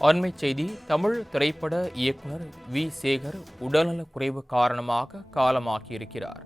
அண்மை செய்தி தமிழ் திரைப்பட இயக்குனர் வி. சேகர் உடல்நலக் குறைவு காரணமாக காலமாகியிருக்கிறார்.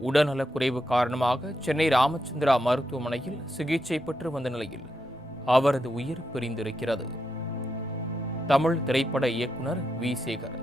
உடல்நலக் குறைவு காரணமாக சென்னை ராமச்சந்திரா மருத்துவமனையில் சிகிச்சை பெற்று வந்த நிலையில் அவரது உயிர் பிரிந்திருக்கிறது. தமிழ் திரைப்பட இயக்குனர் வி. சேகர்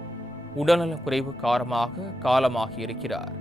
உடல்நலக் குறைவு காரணமாக காலமாகியிருக்கிறார்.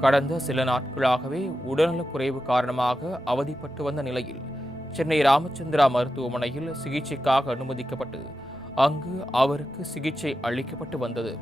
கடந்த சில நாட்களாகவே உடல்நலக் குறைவு காரணமாக அவதிப்பட்டு வந்த நிலையில் சென்னை ராமச்சந்திரா மருத்துவமனையில் சிகிச்சைக்காக அனுமதிக்கப்பட்டு அங்கு அவருக்கு சிகிச்சை அளிக்கப்பட்டு வந்தது.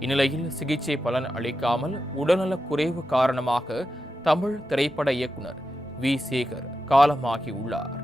இந்நிலையில் சிகிச்சை பலன் அளிக்காமல் உடல்நலக் குறைவு காரணமாக தமிழ் திரைப்பட இயக்குனர் வி. சேகர் காலமாகியுள்ளார்.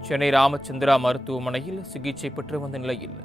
சென்னை ராமச்சந்திரா மருத்துவமனையில் சிகிச்சை பெற்று வந்த நிலையில்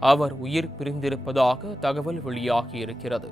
அவர் உயிர் பிரிந்திருப்பதாக தகவல் வெளியாகியிருக்கிறது.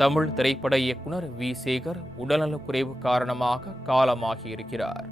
தமிழ் திரைப்பட இயக்குனர் வி. சேகர் உடல்நலக்குறைவு காரணமாக காலமாகி இருக்கிறார்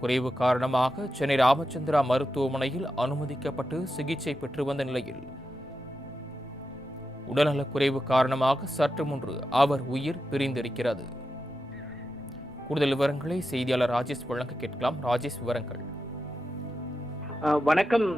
குறைவு காரணமாக சென்னை ராமச்சந்திரா மருத்துவமனையில் அனுமதிக்கப்பட்டு சிகிச்சை பெற்று வந்த நிலையில் உடல்நலக்குறைவு காரணமாக சற்று முன்று அவர் உயிர் பிரிந்திருக்கிறது. கூடுதல் விவரங்களை செய்தியாளர் ராஜேஷ் வழங்க கேட்கலாம். ராஜேஷ் விவரங்கள். வணக்கம்.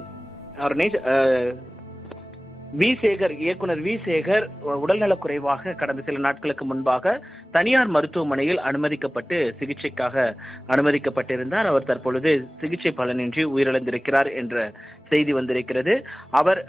வி சேகர் இயக்குனர் வி சேகர் உடல்நலக் குறைவாக கடந்த சில நாட்களுக்கு முன்பாக தனியார் மருத்துவமனையில் அனுமதிக்கப்பட்டு சிகிச்சைக்காக அனுமதிக்கப்பட்டிருந்தார். அவர் தற்பொழுது சிகிச்சை பலனின்றி உயிரிழந்திருக்கிறார் என்ற செய்தி வந்திருக்கிறது. அவர்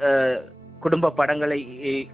குடும்ப படங்களை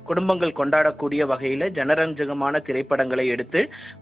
குடும்பங்கள் கொண்டாடக்கூடிய வகையில ஜனரஞ்சகமான திரைப்படங்களை எடுத்து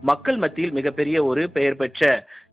மக்கள் மத்தியில் மிகப்பெரிய ஒரு பெயர் பெற்ற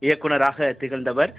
இயக்குனராக திகழ்ந்தவர்.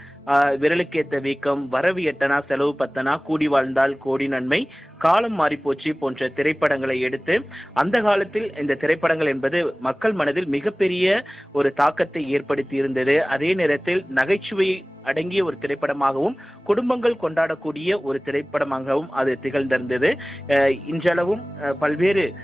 விரலுக்கேத்த வீக்கம் வரவு எட்டனா செலவு பத்தனா கூடி வாழ்ந்தால் கோடி நன்மை காலம் மாறிப்போச்சு போன்ற திரைப்படங்களை எடுத்து அந்த காலத்தில் இந்த திரைப்படங்கள் என்பது மக்கள் மனதில் மிகப்பெரிய ஒரு தாக்கத்தை ஏற்படுத்தி இருந்தது அதே நேரத்தில் நகைச்சுவை அடங்கிய ஒரு திரைப்படமாகவும் குடும்பங்கள் கொண்டாடக்கூடிய ஒரு திரைப்படமாகவும் அது திகழ்ந்திருந்தது. அஹ் இன்றளவும் பல்வேறு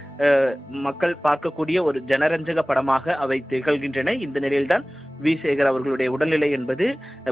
மக்கள் பார்க்கக்கூடிய ஒரு ஜனரஞ்சக படமாக அவை திகழ்கின்றன. இந்த நிலையில்தான் வி. சேகர் அவர்களுடைய உடல்நிலை என்பது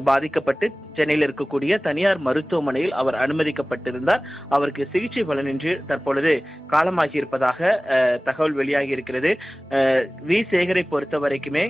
பாதிக்கப்பட்டு சென்னையில் இருக்கக்கூடிய தனியார் மருத்துவமனையில் அவர் அனுமதிக்கப்பட்டிருந்தார். அவருக்கு சிகிச்சை பலனின்றி தற்பொழுது காலமாகி இருப்பதாக தகவல் வெளியாகி இருக்கிறது வி. சேகரை பொறுத்த வரைக்குமே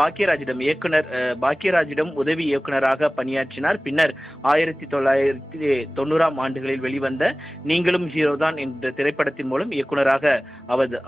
பாக்கியராஜிடம் பாக்யராஜிடம் இயக்குனர் பாக்கியராஜிடம் பாக்யராஜிடம் உதவி இயக்குனராக பணியாற்றினார். பின்னர் ஆயிரத்தி தொள்ளாயிரத்தி தொண்ணூறாம் ஆண்டுகளில் வெளிவந்த நீங்களும் ஹீரோ தான் என்ற திரைப்படத்தின் மூலம் இயக்குனர் இயக்குனராக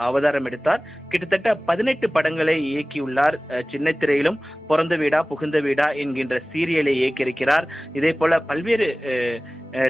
அவதாரம் எடுத்தார். கிட்டத்தட்ட பதினெட்டு படங்களை இயக்கியுள்ளார். சின்ன திரையிலும் பிறந்த வீடா புகுந்த வீடா என்கின்ற சீரியலை இயக்கியிருக்கிறார். இதே போல பல்வேறு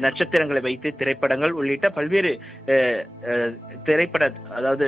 நட்சத்திரங்களை வைத்து திரைப்படங்கள் உள்ளிட்ட பல்வேறு திரைப்பட அதாவது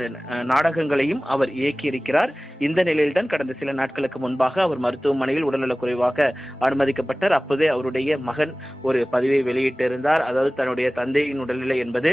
நாடகங்களையும் அவர் இயக்கியிருக்கிறார். இந்த நிலையில்தான் கடந்த சில நாட்களுக்கு முன்பாக அவர் மருத்துவமனையில் உடல்நலக் குறைவாக அனுமதிக்கப்பட்டார். அப்போதே அவருடைய மகன் ஒரு பதிவை வெளியிட்டிருந்தார். அதாவது தன்னுடைய தந்தையின் உடல்நிலை என்பது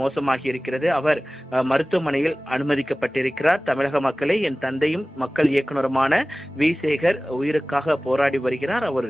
மோசமாகி இருக்கிறது அவர் மருத்துவமனையில் அனுமதிக்கப்பட்டிருக்கிறார். தமிழக மக்களை என் தந்தையும் மக்கள் இயக்குனருமான வி. சேகர் உயிருக்காக போராடி வருகிறார். அவர்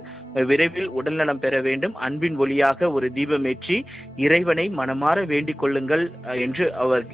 விரைவில் உடல்நலம் பெற வேண்டும். அன்பின் ஒளியாக ஒரு தீபமேற்றி இறைவனை மனமாற வேண்டிக் கொள்ளுங்கள் என்று அவர்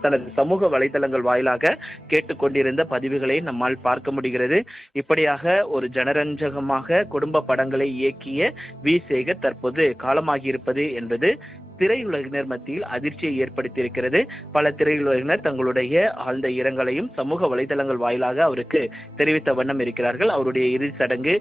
தனது சமூக வலைதளங்கள் வாயிலாக கேட்டுக்கொண்டிருந்த பதிவுகளை நம்மால் பார்க்க முடிகிறது. இப்படியாக ஒரு ஜனரஞ்சகமாக குடும்ப படங்களை இயக்கிய வி சேகர் தற்போது காலமாகியிருப்பது என்பது திரையுலகினர் மத்தியில் அதிர்ச்சியை ஏற்படுத்தியிருக்கிறது. பல திரையுலகினர் தங்களுடைய ஆழ்ந்த இரங்கலையும் சமூக வலைதளங்கள் வாயிலாக அவருக்கு தெரிவித்த வண்ணம் இருக்கிறார்கள். அவருடைய இறுதி சடங்கு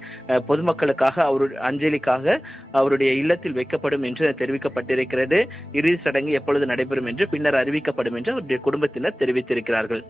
பொதுமக்களுக்காக அவருடைய அஞ்சலிக்காக அவருடைய இல்லத்தில் வைக்கப்படும் என்று தெரிவிக்கப்பட்டிருக்கிறது. இறுதி சடங்கு எப்பொழுது நடைபெறும் என்று பின்னர் அறிவிக்கப்படும் என்று அவருடைய குடும்பத்தினர் தெரிவித்திருக்கிறார்கள்.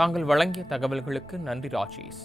தாங்கள் வழங்கிய தகவல்களுக்கு நன்றி ராஜேஷ்.